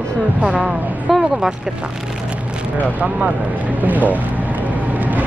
무슨 팔아. 구워 먹으면 맛있겠다. 그냥 싼 마늘 큰 거.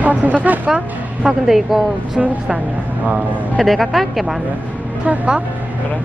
아 진짜 살까? 아 근데 이거 중국산이야. 아 근데 내가 깔게 마늘. 살까? 그래?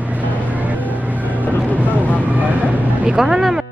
이거 하나만.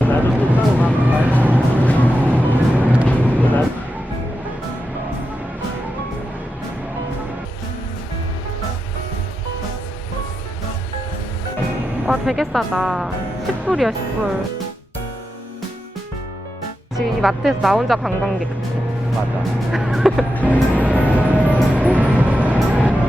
나도 또 따로 가면 와 되게 싸다. 10불이야 10불. 지금 이 마트에서 나 혼자 관광객 같아. 맞아.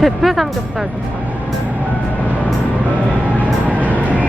대패 삼겹살도 팔아.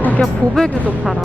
여기가 보베규도 팔아.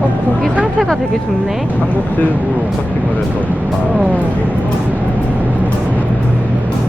어, 고기 상태가 되게 좋네. 한국식으로 커팅을 해서 아, 어.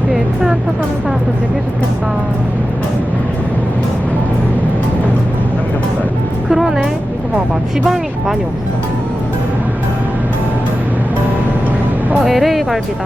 여기 에플란타 사는 사람도 되게 좋겠다. 삼겹살. 그러네. 이거 봐봐. 지방이 많이 없어. 어, LA 갈비다.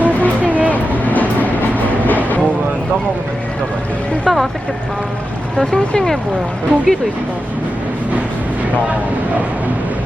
오, 싱싱해. 부분 떠먹으면 진짜 맛있어. 진짜 맛있겠다. 진짜 싱싱해 보여. 고기도 있어. 어.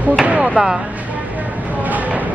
고등어다.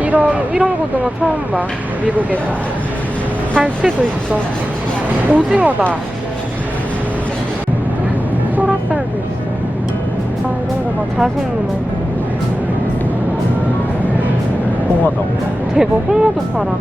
이런, 이런 고등어 처음 봐. 미국에서. 갈치도 있어. 오징어다. 소라살도 있어. 아, 이런 거 봐. 자식문어. 홍어동. 대박. 홍어도 팔아.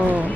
어.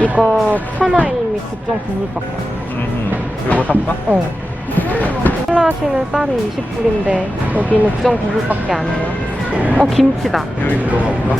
이거 천하일미 9.9불 밖에. 음. 이거 살까? 어. 플라시는 쌀이 20불인데 여기는 9.9불밖에 안 해요. 어 김치다. 여기 들어가 볼까?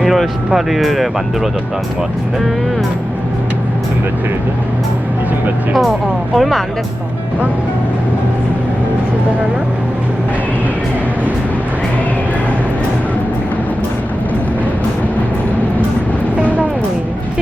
(1월 18일에) 만들어졌다는 것 같은데 음. 지금 며칠이지? 20 며칠? 어 어. 얼마 안 됐어. 어? 김치도 하나.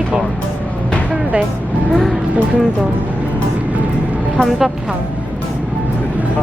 이, 튀김, 어. 순대, 오순전, 감자탕. 아,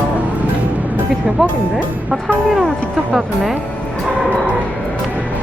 여기 대박인데? 아 참기름을 직접 싸주네.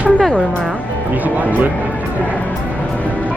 한 병이 얼마야? 29불?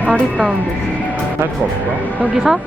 아리따움도 있어. 살거 없어? 여기서?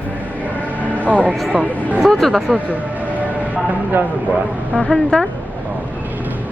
어 없어. 소주다 소주. 한 잔은 뭐야? 아 한 잔? 어.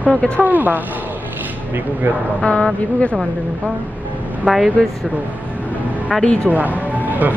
그렇게 처음 봐. 미국에서만 아 미국에서 만드는 거? 말글수록 아리조아. 아,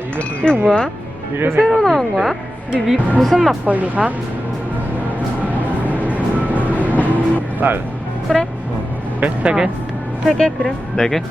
이거 뭐야? 이거 새로 다 나온. 거야? 우리 미 무슨 막걸리 사? 쌀 그래? 어. 그래? 세 개? 어. 세 개? 그래? 네 개?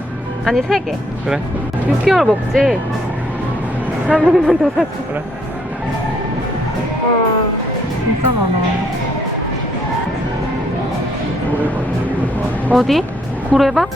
아니 세 개. 그래? 6개월 먹지. 한 병만 더 사줘. 그래? 진짜 많아. 어디? 고래밥?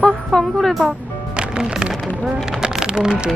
아, 왕고래밥. 왕고래밥을 두 봉지.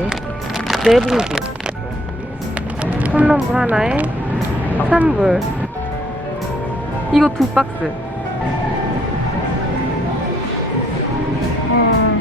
네 봉지. 홈런볼 하나에 3불. 이거 두 박스. 아,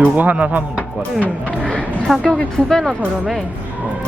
요거 하나 사면 될 것 같아 응. 가격이 두 배나 저렴해. 어.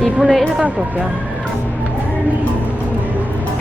2분의 1 가격이야.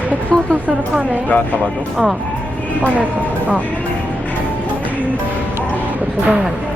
백소소스를 파네. 내가 잡아줘? 어, 꺼내줘. 어. 이거 두장 간다.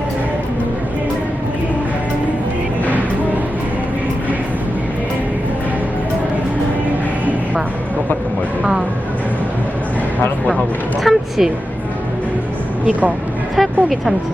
뭐야? 똑같은 거지 아, 다른 거. 사고 싶어? 참치. 이거. 살코기 참치.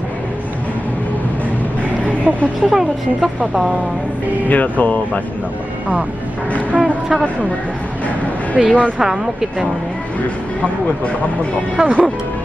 어, 고추장도 진짜 싸다. 이게 더 맛있나 봐 어. 한국 차 같은 것도 있어. 근데 이건 잘 안 먹기 때문에. 우리 한국에서도 한 번도 안 먹어 하고.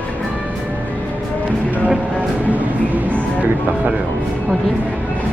여기 있다 카레요 어디?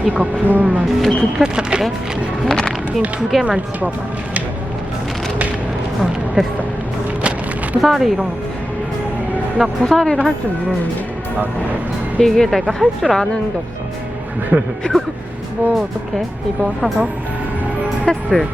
이거 구우면 두팩 할게. 지금 두 개만 집어봐. 어, 됐어. 고사리 이런 거. 나 고사리를 할 줄 모르는데. 아 이게 내가 할 줄 아는 게 없어. 뭐 어떡해? 이거 사서 패스.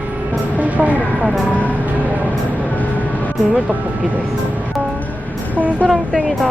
콩떡국화랑 국물 떡볶이도 있어. 어, 동그랑땡이다.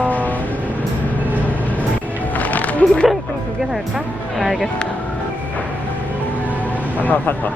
동그랑땡 두개 살까? 알겠어. 하나 사자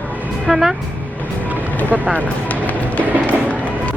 하나? 이것도 하나.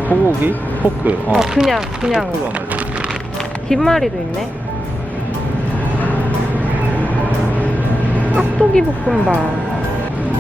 소고기? 포크. 어, 그냥, 그냥. 포크가 맞아. 김말이도 있네. 깍두기 볶음밥.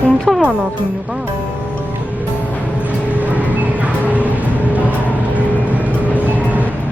엄청 많아, 종류가.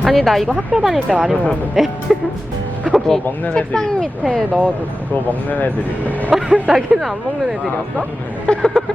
아니, 나 이거 학교 다닐 때 많이 먹었는데. 그거 거기 먹는 애들 책상. 밑에 넣어뒀어. 그거 먹는 애들 있어. 자기는 안 먹는 애들이었어?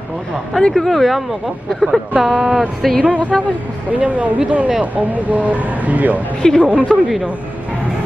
저도 안 아니, 그걸 왜 안 먹어? 먹어. 나 진짜 이런 거 사고 싶었어. 왜냐면 우리 동네 어묵은 비려. 비려, 엄청 비려.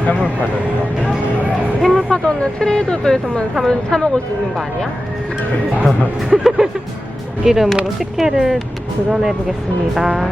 해물파전이다. 해물파전은 트레이더조에서만 사, 사 먹을 수 있는 거 아니야? 기름으로 식혜를 도전해 보겠습니다.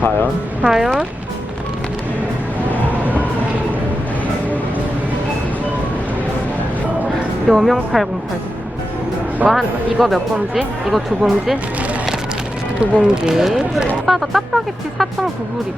과연? 과연? 여명 8080. 이거 한 이거 몇 봉지? 이거 두 봉지? 두 봉지. 싸다 짜파게티 4.9불이고.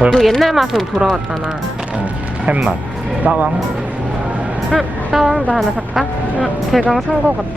얼... 그 옛날 맛으로 돌아왔잖아. 어, 햄맛. 따왕? 응, 따왕도 하나 살까? 응, 대강 산 거 같아.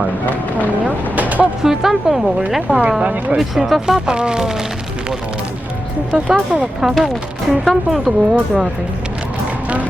아닌가? 아니요? 어, 불짬뽕 먹을래? 와, 싸니까 여기 진짜 싸다. 집어넣어도 진짜 싸서 막 다 사고. 진짬뽕도 먹어줘야 돼. 아.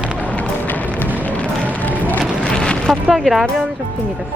갑자기 라면 쇼핑이 됐어.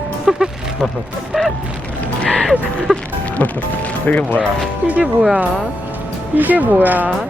이게 뭐야? 이게 뭐야? 이게 뭐야?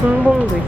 공봉도 있어.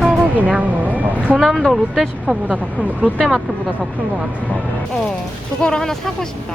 한국이네, 한국. 어. 도남동 롯데슈퍼보다 더 큰, 거- 롯데마트보다 더 큰 거 같아. 어. 어, 그거를 하나 사고 싶다.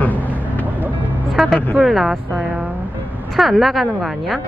음. 400불 나왔어요. 차 안 나가는 거 아니야?